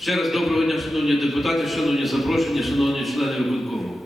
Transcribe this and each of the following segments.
Ще раз доброго дня, шановні депутати, шановні запрошені, шановні члени виконкому.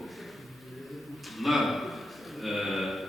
На е,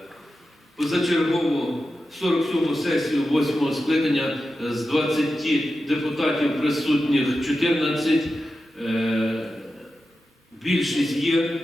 позачергову 47 сесію 8 скликання е, з 20 депутатів присутніх 14. Е, більшість є.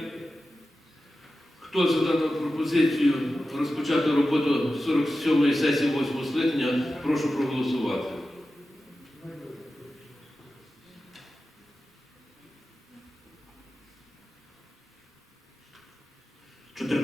Хто за дану пропозицію розпочати роботу 47 сесії 8 скликання, прошу проголосувати. –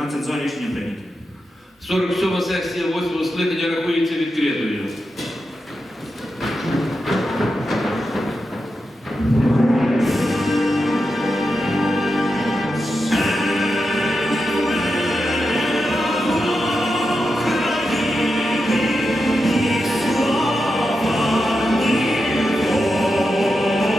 14 за рішення прийнято. 47 сесія 8 скликання рахується відкритою.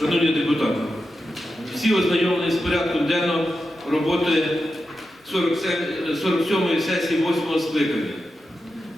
Шановні депутати, всі ознайомлені з порядком денного роботи 47 47-ї сесії 8 скликання.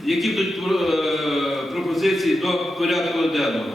Які будуть е, пропозиції до порядку денного?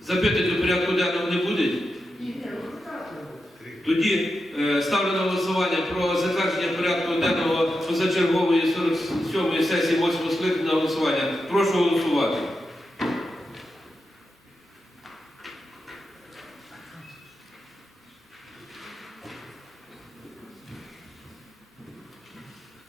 Запитати до порядку денного не буде? Тоді е, ставлю на голосування про затвердження порядку денного позачергової 47-ї сесії 8 скликання на голосування. Прошу голосувати. –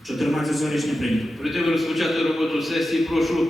14 за рішення прийнято. Прийти розпочати роботу сесії, прошу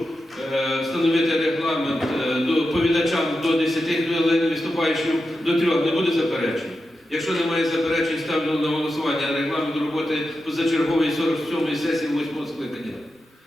е, встановити регламент е, доповідачам до 10 хвилин, виступаючим до 3. Не буде заперечень. Якщо немає заперечень, ставлю на голосування регламент роботи позачергової 47-ї сесії 8 скликання.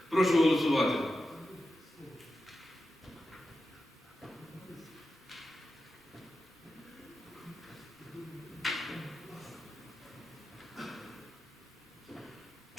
Прошу голосувати.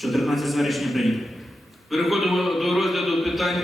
– 14 за рішення прийнято. Переходимо до розгляду питань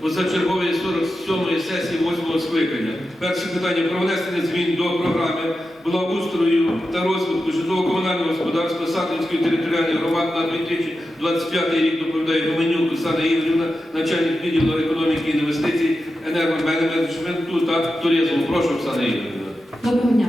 позачергової 47-ї сесії 8 скликання. Перше питання про внесення змін до програми благоустрою та розвитку житлово-комунального господарства Сатинської територіальної громади на 2025 рік доповідає Гуменюк Оксана Ігорівна, начальник відділу економіки і інвестицій, енергоменеджменту та туризму. Прошу, Оксана Ігорівна. Доброго дня.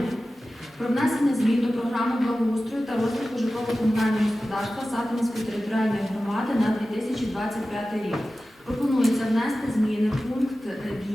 Про внесення змін до програми благоустрою та розвитку житлово-комунального господарства Сатинської територіальної громади на 2025 рік. Пропонується внести зміни пункт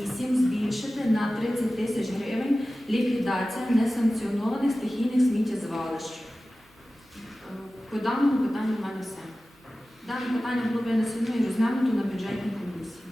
8, збільшити на 30 тисяч гривень ліквідація несанкціонованих стихійних сміттєзвалищ. Е, По даному питанню в мене все. Дане питання було винесено і розглянуто на бюджетній комісії.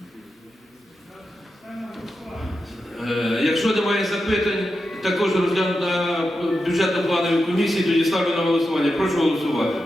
Е, Якщо немає запитань, також розглянути на бюджетно-плановій комісії, тоді ставлю на голосування. Прошу голосувати. –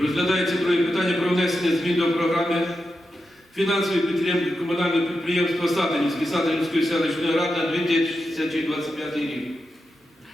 Розглядається друге питання про внесення змін до програми фінансової підтримки комунального підприємства Сатанівської Сатанівської селищної ради на 2025 рік.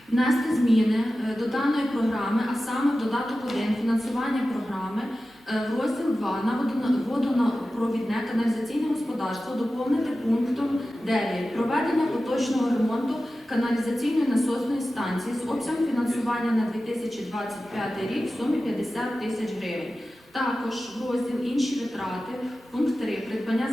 Внести зміни е, до даної програми, а саме в додаток 1 фінансування програми в розділ 2 на водонапровідне каналізаційне господарство доповнити пунктом 9 проведення поточного ремонту каналізаційної насосної станції з обсягом фінансування на 2025 рік в сумі 50 тисяч гривень. Також в розділ інші витрати, пункт 3 придбання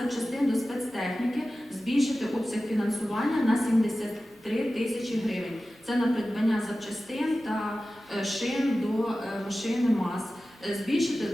запчастин до спецтехніки збільшити обсяг фінансування на 73 тисячі гривень. Це на придбання запчастин та е, шин до е, машини МАЗ. Е, Збільшити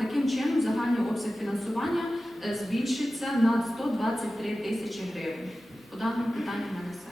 таким чином загальний обсяг фінансування е, збільшиться на 123 тисячі гривень. По даному питанню в мене все.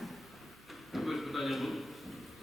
Питання було.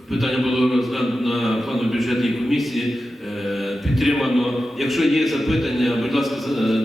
Питання було розглянуто на плану бюджетній комісії. Е, Підтримано. Якщо є запитання, будь ласка,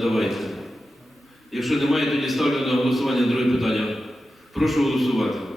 давайте. Якщо немає, тоді ставлю на голосування друге питання. Прошу голосувати. –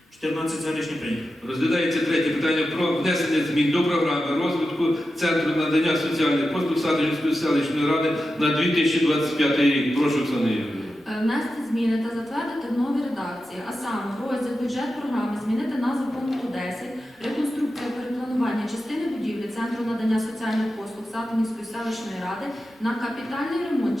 14 за рішення прийнято. Розглядається третє питання про внесення змін до програми розвитку Центру надання соціальних послуг Садовської селищної ради на 2025 рік. Прошу, Оксана Ігорівна. Е, Внести зміни та затвердити нові редакції, а саме розділ бюджет програми змінити назву пункту 10, реконструкція перепланування частини будівлі Центру надання соціальних послуг Сатинівської селищної ради на капітальний ремонт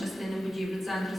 частини будівлі Центру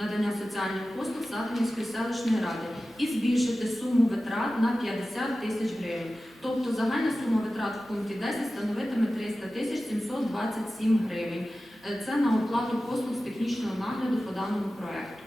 надання соціальних послуг Сатинівської селищної ради і збільшити суму витрат на 50 тисяч гривень. Тобто загальна сума витрат в пункті 10 становитиме 300 тисяч 727 гривень. Е, Це на оплату послуг з технічного нагляду по даному проекту.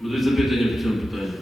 Будуть запитання по цьому питанню?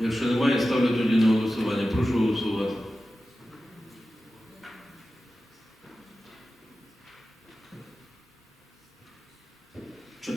Якщо немає, ставлю тоді на голосування. Прошу голосувати. –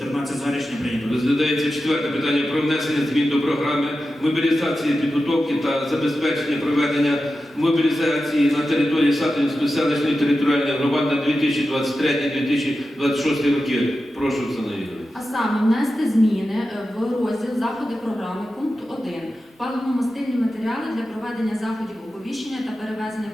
14 за рішення прийнято. Розглядається четверте питання про внесення змін до програми мобілізації, підготовки та забезпечення проведення мобілізації на території Сатинської селищної територіальної громади на 2023-2026 роки. Прошу, Ігорівна. А саме внести зміни в розділ заходи програми пункт 1 паливно-мастильні матеріали для проведення заходів оповіщення та перевезення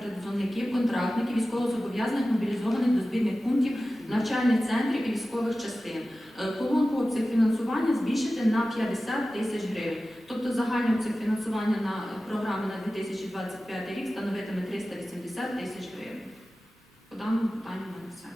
призовників, контрактників, військовозобов'язаних мобілізованих до збірних пунктів навчальних центрів і військових частин. Е, Колонку обсяг фінансування збільшити на 50 тисяч гривень. Тобто загальний обсяг фінансування на е, програми на 2025 рік становитиме 380 тисяч гривень. По даному питанню мене все.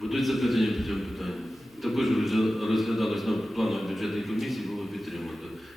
Будуть запитання по цьому питанню? Також розгля- розглядалось на плановій бюджетній комісії, було підтримано.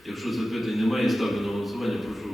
Якщо запитань немає, ставлю на голосування, прошу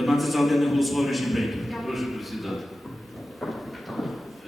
15 за 1 не голосував рішення прийнято. Прошу присідати.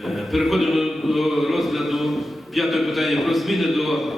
Е, переходимо до розгляду п'ятого питання про зміни до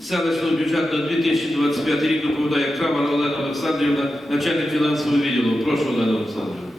селищного бюджету на 2025 рік доповідає Крамар Олена Олександрівна, начальник фінансового відділу. Прошу Олена Олександрівна.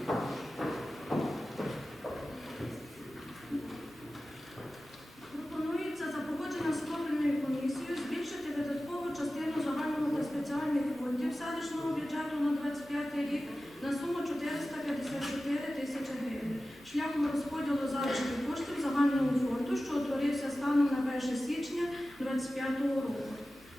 Шляхом розподілу залишків коштів загального фонду, що утворився станом на 1 січня 2025 року.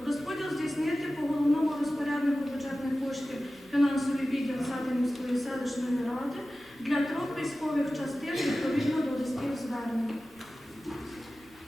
Розподіл здійснити по головному розпоряднику бюджетних коштів фінансовий відділ Сатинівської селищної ради для трьох військових частин відповідно до листів звернень.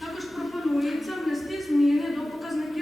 Також пропонується внести зміни до показників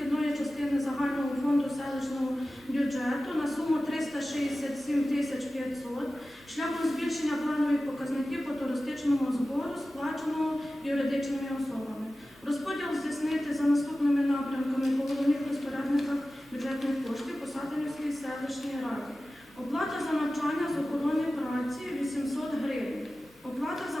дохідної частини загального фонду селищного бюджету на суму 367 тисяч 500 шляхом збільшення планових показників по туристичному збору, сплаченого юридичними особами. Розподіл здійснити за наступними напрямками по головних розпорядниках бюджетних коштів по Сатанівській селищній раді. Оплата за навчання з охорони праці 800 гривень. Оплата за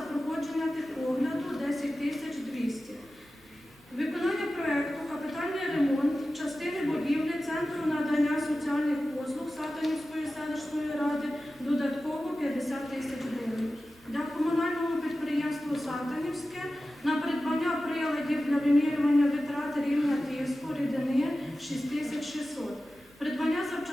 проходження техогляду 10 тисяч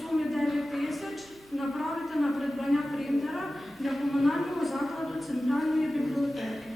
сумі 9 тисяч направити на придбання принтера для комунального закладу центральної бібліотеки.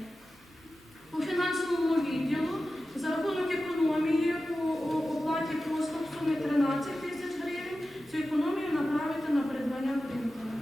По фінансовому відділу за рахунок економії по оплаті послуг в сумі 13 тисяч гривень цю економію направити на придбання принтера.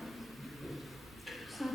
Все.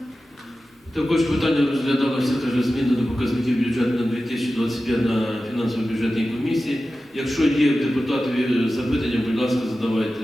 Також питання розглядалося теж зміни до показників бюджету на 2025 на фінансово-бюджетній комісії. Якщо є депутатові запитання, будь ласка, задавайте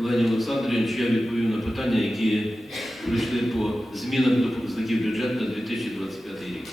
Олені Олександрівні, я відповів на питання, які прийшли по змінам до показників бюджету на 2025 рік.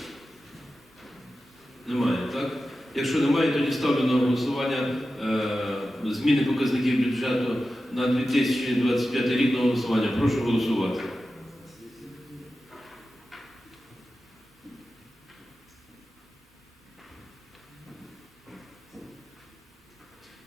Немає, так? Якщо немає, тоді ставлю на голосування е, зміни показників бюджету на 2025 рік на голосування. Прошу голосувати.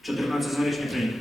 14 за рішення прийнято.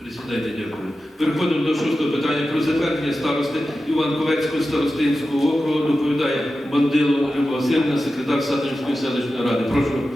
Присідайте, дякую. Переходимо до шостого питання про затвердження старости Іванковецького старостинського округу. Доповідає Бандило Люба Васильівна, секретар Сатанівської селищної ради. Прошу,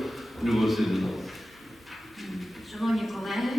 Люба Васильівна. Шановні колеги,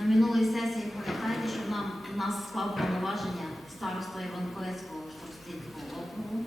на минулій сесії пам'ятаєте, що нам у нас склав повноваження староста Іванковецького старостинського округу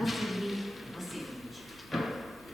Клепо Сергій Васильович.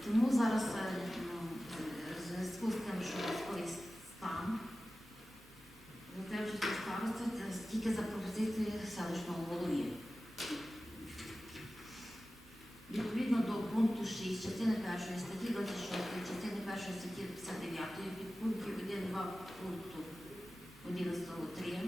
Тому зараз е, ну, з тим, що військовий стан, затверджується староста це тільки за пропозицією селищного голові. Відповідно до пункту 6 частини 1 статті 26, частини 1 статті 59, від пунктів 1, 2 пункту 11 3,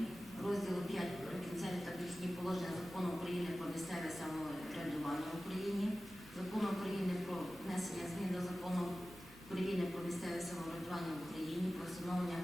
розділу 5 прикінцеві та бічні положення закону України про місцеве самоврядування в Україні, закону України про внесення змін до закону України про місцеве самоврядування в Україні, про встановлення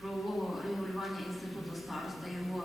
правового регулювання інституту староста, його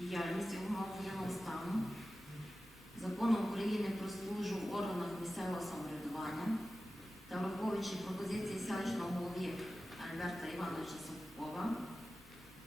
діяльність умов воєнного стану, закону України про службу в органах місцевого самоврядування. Та враховуючи пропозиції селищного голови Альберта Івановича Собкова,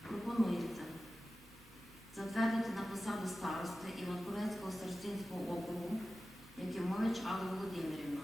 пропонується затвердити на посаду старости Іванковецького старостинського округу Якимович Аллу Володимирівну.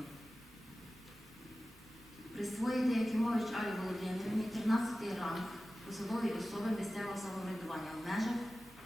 Присвоїти Якимович Аллі Володимирівні 13-й ранг посадові особи місцевого самоврядування в межах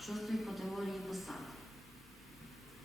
шостої категорії посад.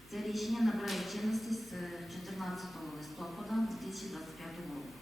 Це рішення набирає чинності з е, 14 листопада 2025 року.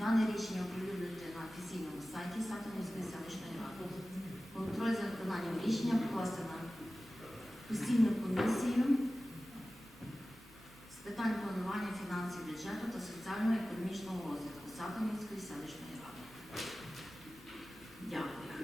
Дане рішення оприлюднити на офіційному сайті Сатанівської селищної ради. Контроль за виконанням рішення на постійну комісію з питань планування фінансів бюджету та соціально-економічного розвитку Сатанівської селищної ради. Дякую.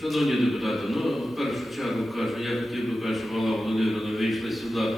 Шановні депутати, ну в першу чергу кажу, я хотів би кажу, Мала Володимировна вийшла сюди е,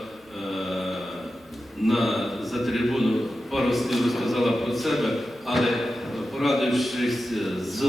на за трибуну, пару слів розказала про себе, але порадившись з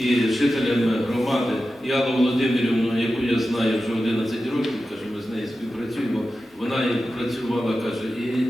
і жителями громади, і Володимирівну, яку я знаю вже 11 років, каже, ми з нею співпрацюємо. Вона і працювала, каже, і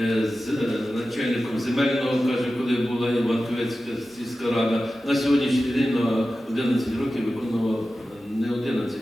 е, з е, начальником земельного, каже, коли була Іванковецька сільська рада. На сьогоднішній день на 11 років виконувала, е, не 11,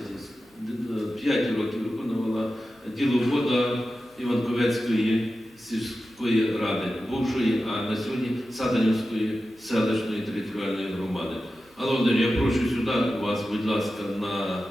5 років виконувала діловода Іванковецької сільської ради, бувшої, а на сьогодні Сатанівської селищної територіальної громади. Але Володимир, я прошу сюди вас, будь ласка, на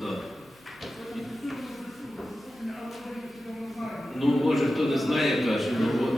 Да. Ну, може, хто не знає, каже, ну от.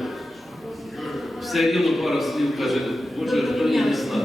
Все рівно пару слів каже, може, хто і не знає.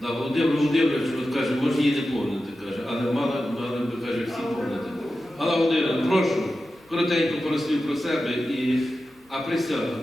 Да, Володимир Володимирович от каже, може її не помнити, каже, але мало, мали би, каже, всі помнити. Але Володимир, прошу, коротенько пару слів про себе і. А присяга.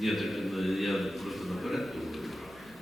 Ні, так е, я просто наперед говорю.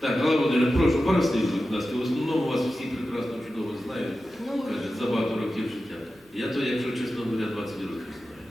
Так, але Володимир, прошу, пару слів, будь ласка. В основному вас всі прекрасно чудово знають, Ну, каже, за багато років життя. Я то, якщо чесно говоря, 20 років знаю.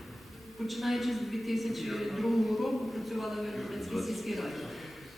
Починаючи з 2002 року працювала в Верховецькій сільській раді.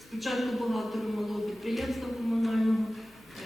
Спочатку бухгалтером малого підприємства комунального,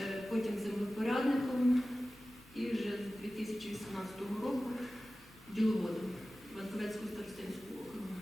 е, потім землепорядником і вже з 2018 року діловодом Верховецького старостинського округу.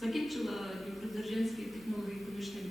Закінчила Дніпродзержинський технолого-економічний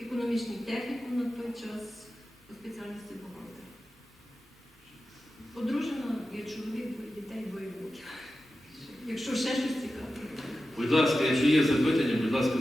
економічний технікум на той час Будь ласка, якщо є запитання, будь ласка,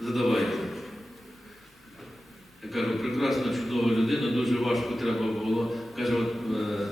задавайте. Я кажу, прекрасна, чудова людина, дуже важко треба було. Каже, от е,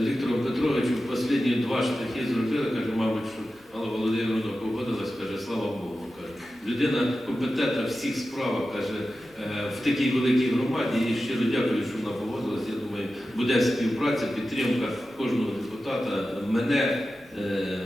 Віктору Петровичу останні два штрихи зробили, каже, мабуть, що Алла Володимировна погодилась, каже, слава Богу. Каже. Людина компетентна в всіх справах, каже, е, в такій великій громаді. І щиро дякую, що вона погодилась. Я думаю, буде співпраця, підтримка кожного депутата, мене. е,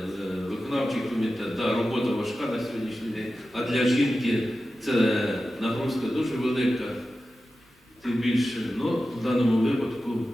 Виконавчий комітет, да, робота важка на сьогоднішній день, а для жінки це нагрузка дуже велика. Тим більше, ну, в даному випадку,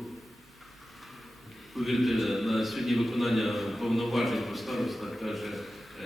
повірте, на сьогодні виконання повноважень по старостах каже,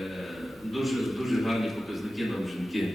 е, дуже, дуже гарні показники нам жінки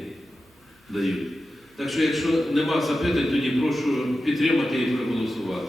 дають. Так що, якщо нема запитань, тоді прошу підтримати і проголосувати.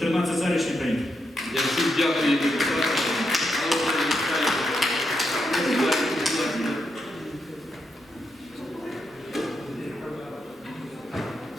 14 за рішення прийнято. Я всім дякую депутатам.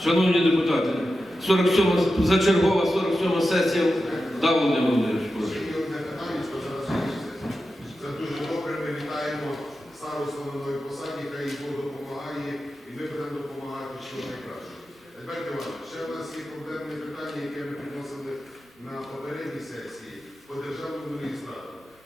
Шановні депутати, 47-го зачергова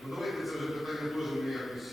Ну давайте це вже питання теж ми якось.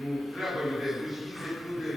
Ну, треба людей, ви ж їздять люди,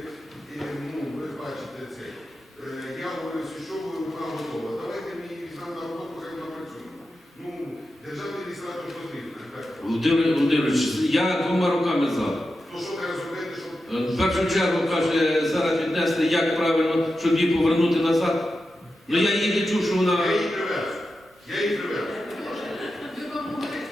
і, ну, ви бачите це. Е, Я говорю, що ви вона готова. Давайте ми її візьмемо на роботу, хай вона працює. Ну, державний реєстратор потрібен. Володимир Володимирович, я двома руками за. То що треба зробити, щоб Е, В першу чергу каже, зараз віднести, як правильно, щоб її повернути назад. Ну я її не чув, що вона. я її привез? Я її привез.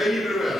Я її привез.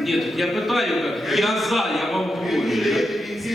Ні, так я питаю, кажу, я за, я вам Він говорю. даєте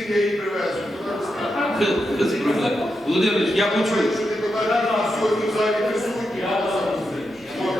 я її привез. Вона розкаже. Без- Без проблем. Володимирович, я почув. Що депутати депутати, сьогодні в залі присутні, О.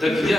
Так я,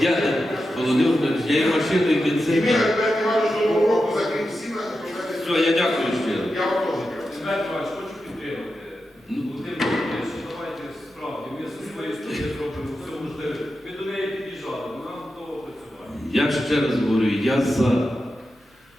я, Володимир я і машину, і І ми, бензин. Іванович, нового року закрив всі наші. Все, я дякую щиро. Я вам теж дякую. Альберт Іванович, хочу підтримати. Ну. Володимир Володимирович, давайте справді, ми зі своєї сторони зробимо все можливе. Ми до неї під'їжджали, нам того працювати. Я ще раз говорю, я за.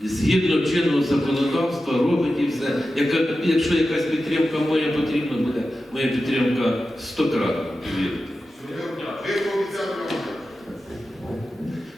Згідно чинного законодавства робить і все. Яка, якщо якась підтримка моя потрібна буде, моя підтримка стократна, повірте.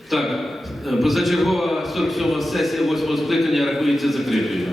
Так, е, позачергова 47 сесія 8 скликання рахується закритою.